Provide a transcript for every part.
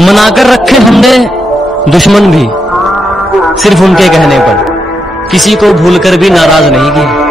मनाकर रखे हमने दुश्मन भी, सिर्फ़ उनके कहने पर। किसी को भूलकर भी नाराज़ नहीं किया।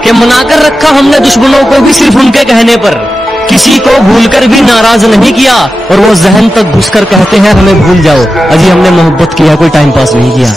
कि मनाकर रखा हमने दुश्मनों को भी सिर्फ़ उनके कहने पर। किसी को भूलकर भी नाराज़ नहीं किया, और वो जहन तक घुसकर कहते हैं, हमें भूल जाओ। अजी हमने मोहब्बत किया, कोई टाइम पास नहीं किया।